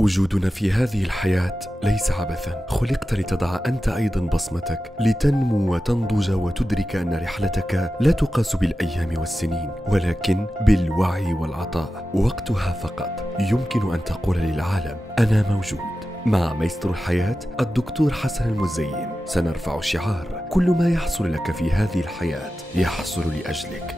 وجودنا في هذه الحياة ليس عبثا. خلقت لتضع أنت أيضا بصمتك لتنمو وتنضج وتدرك أن رحلتك لا تقاس بالأيام والسنين ولكن بالوعي والعطاء. وقتها فقط يمكن أن تقول للعالم أنا موجود. مع مايسترو الحياة الدكتور حسن المزين. سنرفع شعار كل ما يحصل لك في هذه الحياة يحصل لأجلك.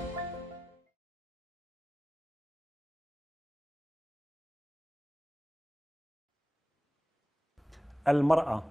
المرأة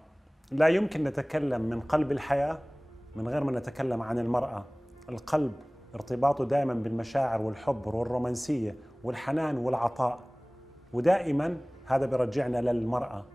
لا يمكن نتكلم من قلب الحياة من غير ما نتكلم عن المرأة القلب ارتباطه دائما بالمشاعر والحب والرومانسية والحنان والعطاء ودائما هذا برجعنا للمرأة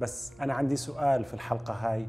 بس أنا عندي سؤال في الحلقة هاي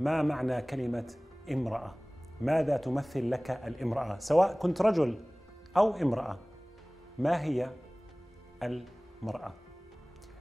ما معنى كلمة امرأة؟ ماذا تمثل لك الامرأة؟ سواء كنت رجل أو امرأة ما هي المرأة؟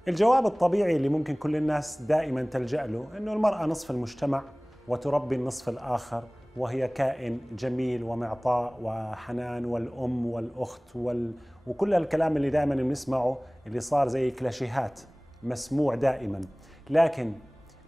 الجواب الطبيعي اللي ممكن كل الناس دائما تلجأ له إنه المرأة نصف المجتمع وتربي النصف الآخر وهي كائن جميل ومعطاء وحنان والأم والأخت وال... وكل الكلام اللي دائما بنسمعه اللي صار زي كلاشيهات مسموع دائما. لكن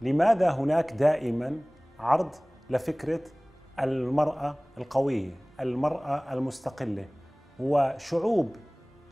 لماذا هناك دائما عرض لفكرة المرأة القوية المرأة المستقلة؟ وشعوب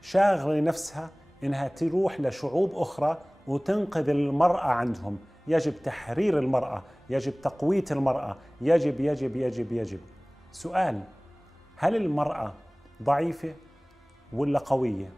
شاغلة نفسها إنها تروح لشعوب أخرى وتنقذ المرأة عندهم يجب تحرير المرأة يجب تقويه المرأة. يجب يجب يجب يجب. سؤال هل المرأة ضعيفة ولا قوية؟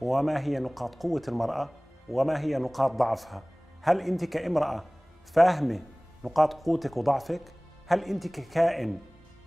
وما هي نقاط قوة المرأة؟ وما هي نقاط ضعفها؟ هل أنت كامرأة فاهمة نقاط قوتك وضعفك؟ هل أنت ككائن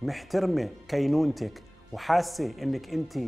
محترمة كينونتك وحاسة إنك انت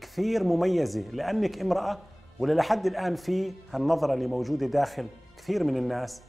كثير مميزة لأنك امرأة ولا لحد الآن في هالنظرة اللي موجودة داخل كثير من الناس.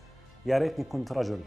يا ريتني كنت رجل.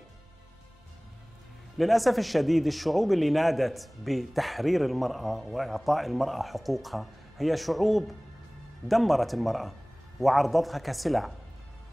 للأسف الشديد الشعوب اللي نادت بتحرير المرأة وإعطاء المرأة حقوقها هي شعوب دمرت المرأة وعرضتها كسلع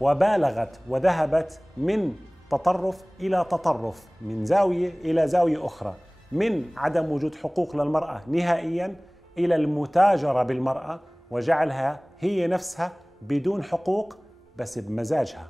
وبالغت وذهبت من تطرف إلى تطرف من زاوية إلى زاوية أخرى. من عدم وجود حقوق للمرأة نهائيا إلى المتاجرة بالمرأة وجعلها هي نفسها بدون حقوق بس بمزاجها.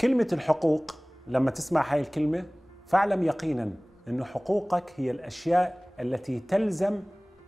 كلمة الحقوق لما تسمع هاي الكلمة فاعلم يقينا إنه حقوقك هي الأشياء التي تلزم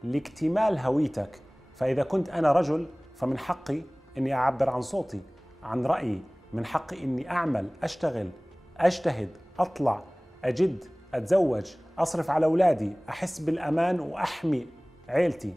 لاكتمال هويتك، فإذا كنت أنا رجل فمن حقي إني أعبر عن صوتي، عن رأيي، من حقي إني أعمل، أشتغل، أجتهد، أطلع، أجد، أتزوج، أصرف على أولادي، أحس بالأمان وأحمي عيلتي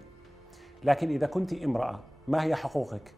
لكن إذا كنت امرأة ما هي حقوقك؟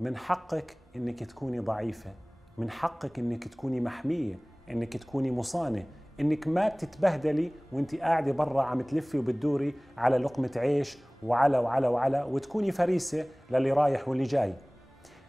من حقك أنك تكوني ضعيفة من حقك أنك تكوني محمية أنك تكوني مصانة إنك ما بتتبهدلي وإنت قاعدة برا عم تلفي وبتدوري على لقمة عيش وعلى وعلى وعلى وتكوني فريسة للي رايح واللي جاي.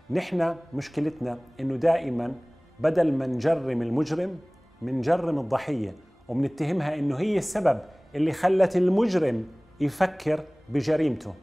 نحن مشكلتنا إنه دائما بدل ما نجرم المجرم بنجرم الضحية وبنتهمها إنه هي السبب اللي خلت المجرم يفكر بجريمته.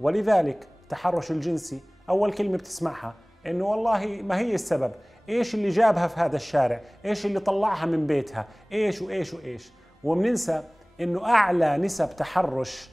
ولذلك التحرش الجنسي أول كلمة بتسمعها إنه والله ما هي السبب؟ إيش اللي جابها في هذا الشارع؟ إيش اللي طلعها من بيتها؟ إيش وإيش وإيش؟ وبننسى إنه أعلى نسب تحرش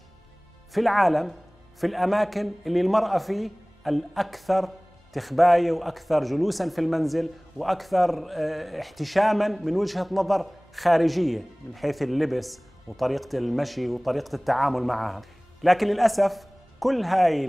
في العالم في الأماكن اللي المرأة فيه الأكثر تخباية وأكثر جلوسا في المنزل وأكثر آه، احتشاما من وجهة نظر خارجية من حيث اللبس وطريقة المشي وطريقة التعامل معها. لكن للأسف كل هاي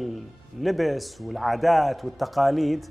اللبس والعادات والتقاليد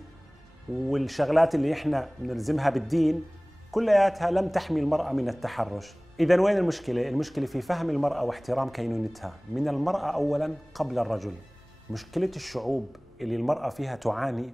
والشغلات اللي إحنا بنلزمها بالدين كلياتها لم تحمي المرأة من التحرش. إذا وين المشكلة؟ المشكلة في فهم المرأة واحترام كينونتها. من المرأة أولا قبل الرجل. مشكلة الشعوب اللي المرأة فيها تعاني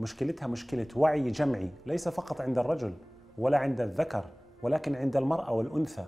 مشكلتها مشكلة وعي جمعي ليس فقط عند الرجل ولا عند الذكر. ولكن عند المرأة والأنثى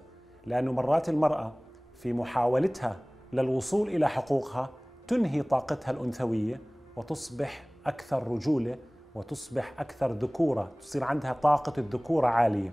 لأنه مرات المرأة في محاولتها للوصول إلى حقوقها تنهي طاقتها الأنثوية وتصبح أكثر رجولة وتصبح أكثر ذكورة تصير عندها طاقة الذكورة عالية.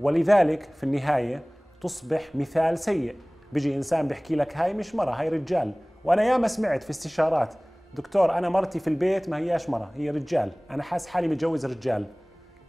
ولذلك في النهاية تصبح مثال سيء. بيجي إنسان بيحكي لك هاي مش مرة هاي رجال. وأنا ياما سمعت في استشارات دكتور أنا مرتي في البيت ما هياش مرة هي رجال أنا حاس حالي متجوز رجال.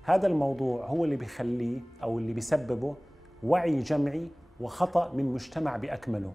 هذا الموضوع هو اللي بيخليه أو اللي بيسببه وعي جمعي وخطأ من مجتمع بأكمله.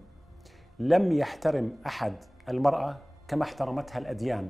لم يحترم أحد المرأة كما احترمتها الأديان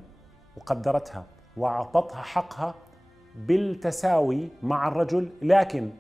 وقدرتها وأعطتها حقها بالتساوي مع الرجل لكن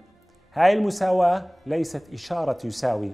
هاي المساواة ليست إشارة يساوي.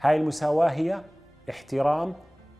هاي المساواة هي احترام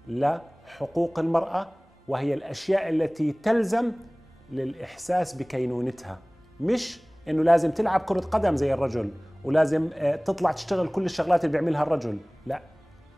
لحقوق المرأة وهي الأشياء التي تلزم للإحساس بكينونتها. مش إنه لازم تلعب كرة قدم زي الرجل ولازم آه، تطلع تشتغل كل الشغلات اللي بيعملها الرجل. لا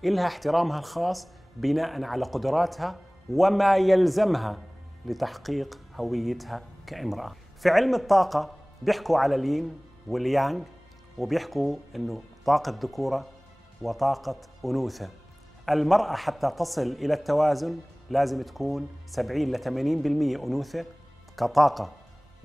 إلها احترامها الخاص بناء على قدراتها وما يلزمها لتحقيق هويتها كامرأة. في علم الطاقة بيحكوا على اليين واليانغ وبيحكوا إنه طاقة ذكورة وطاقة أنوثة. المرأة حتى تصل إلى التوازن لازم تكون 70 ل 80% أنوثة كطاقة.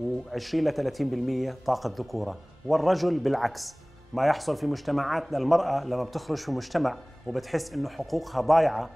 و20 ل 30% طاقة ذكورة. والرجل بالعكس ما يحصل في مجتمعاتنا المرأة لما بتخرج في مجتمع وبتحس إنه حقوقها ضايعة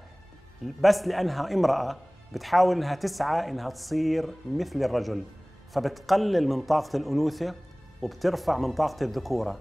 بس لأنها امرأة بتحاول إنها تسعى إنها تصير مثل الرجل. فبتقلل من طاقة الأنوثة وبترفع من طاقة الذكورة.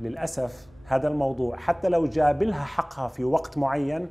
للأسف هذا الموضوع حتى لو جاب لها حقها في وقت معين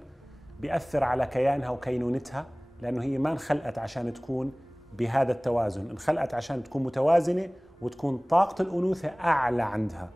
بيأثر على كيانها وكينونتها لأنه هي ما انخلقت عشان تكون بهذا التوازن. انخلقت عشان تكون متوازنة وتكون طاقة الأنوثة أعلى عندها.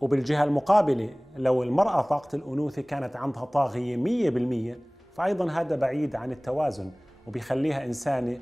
وبالجهة المقابلة لو المرأة طاقة الأنوثة كانت عندها طاغية مية بالمية فأيضا هذا بعيد عن التوازن وبيخليها إنسانة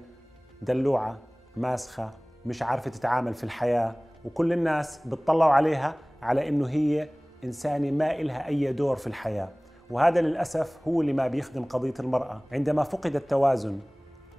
دلوعة ماسخة مش عارفة تتعامل في الحياة. وكل الناس بتطلعوا عليها على إنه هي إنسانة ما إلها أي دور في الحياة. وهذا للأسف هو اللي ما بيخدم قضية المرأة. عندما فقد التوازن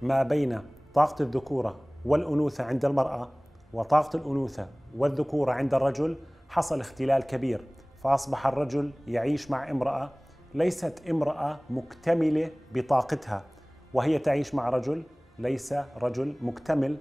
ما بين طاقة الذكورة والأنوثة عند المرأة وطاقة الأنوثة والذكورة عند الرجل حصل اختلال كبير فأصبح الرجل يعيش مع امرأة ليست امرأة مكتملة بطاقتها وهي تعيش مع رجل ليس رجل مكتمل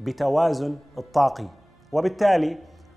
بتوازن الطاقي. وبالتالي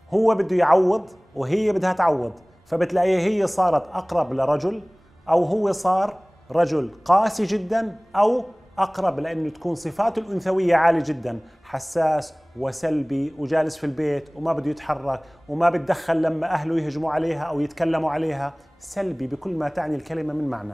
هو بده يعوض وهي بدها تعوض فبتلاقيه هي صارت أقرب لرجل أو هو صار رجل قاسي جدا أو أقرب لأنه تكون صفاته الأنثوية عالية جدا. حساس وسلبي وجالس في البيت وما بده يتحرك وما بتدخل لما أهله يهجموا عليها أو يتكلموا عليها. سلبي بكل ما تعني الكلمة من معنى.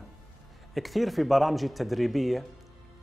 كثير في برامج التدريبية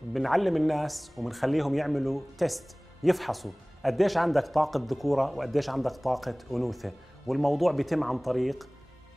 بنعلم الناس وبنخليهم يعملوا تيست يفحصوا قديش عندك طاقة ذكورة وقديش عندك طاقة أنوثة. والموضوع بيتم عن طريق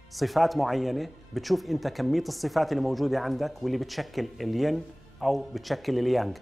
صفات معينة بتشوف أنت كمية الصفات اللي موجودة عندك واللي بتشكل الين أو بتشكل اليانج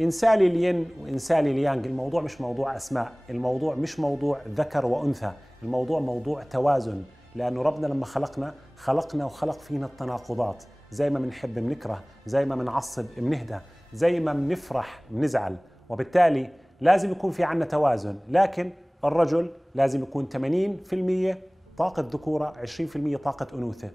إنسالي الين وإنسالي اليانج الموضوع مش موضوع أسماء. الموضوع مش موضوع ذكر وأنثى. الموضوع موضوع توازن. لأنه ربنا لما خلقنا خلقنا وخلق فينا التناقضات. زي ما بنحب بنكره زي ما بنعصب بنهدى زي ما بنفرح بنزعل وبالتالي لازم يكون في عنا توازن. لكن الرجل لازم يكون 80% طاقة ذكورة 20% طاقة أنوثة.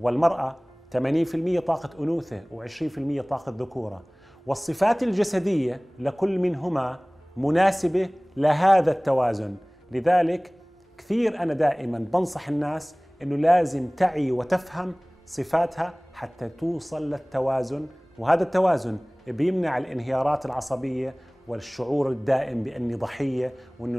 والمرأة 80% طاقة أنوثة و20% طاقة ذكورة. والصفات الجسدية لكل منهما مناسبة لهذا التوازن. لذلك كثير أنا دائما بنصح الناس أنه لازم تعي وتفهم صفاتها حتى توصل للتوازن. وهذا التوازن بيمنع الانهيارات العصبية والشعور الدائم بأني ضحية وأنه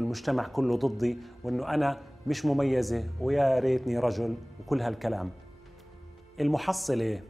المجتمع كله ضدي وأنه أنا مش مميزة ويا ريتني رجل وكل هالكلام. المحصلة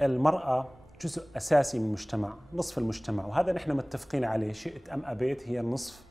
المرأة جزء أساسي من المجتمع نصف المجتمع وهذا نحن متفقين عليه شئت أم أبيت هي النصف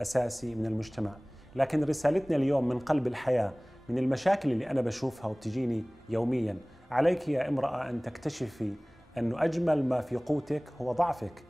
أساسي من المجتمع. لكن رسالتنا اليوم من قلب الحياة من المشاكل اللي أنا بشوفها وبتجيني يوميا عليك يا امرأة أن تكتشفي أنه أجمل ما في قوتك هو ضعفك.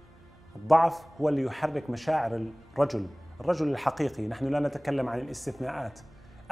الضعف هو اللي يحرك مشاعر الرجل الرجل الحقيقي. نحن لا نتكلم عن الاستثناءات.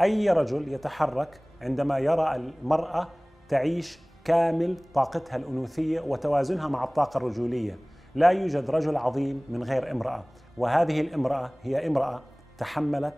أي رجل يتحرك عندما يرى المرأة تعيش كامل طاقتها الأنوثية وتوازنها مع الطاقة الرجولية. لا يوجد رجل عظيم من غير امرأة وهذه الامرأة هي امرأة تحملت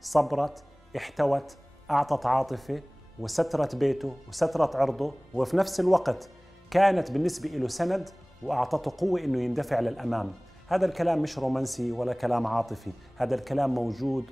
صبرت احتوت أعطت عاطفة وسترت بيته وسترت عرضه وفي نفس الوقت كانت بالنسبة له سند وأعطته قوة أنه يندفع للأمام. هذا الكلام مش رومانسي ولا كلام عاطفي هذا الكلام موجود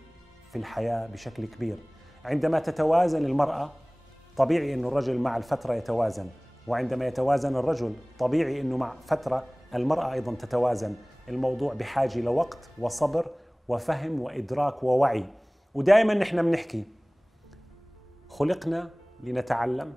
في الحياة بشكل كبير. عندما تتوازن المرأة طبيعي أنه الرجل مع الفترة يتوازن وعندما يتوازن الرجل طبيعي أنه مع فترة المرأة أيضا تتوازن. الموضوع بحاجة لوقت وصبر وفهم وإدراك ووعي. ودائما نحن بنحكي خلقنا لنتعلم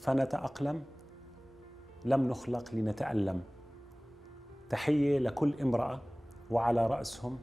فنتأقلم لم نخلق لنتألم. تحية لكل امرأة وعلى رأسهم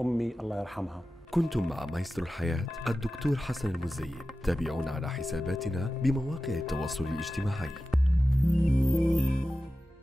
أمي الله يرحمها. كنتم مع مايسترو الحياة الدكتور حسن المزيد تابعونا على حساباتنا بمواقع التواصل الاجتماعي.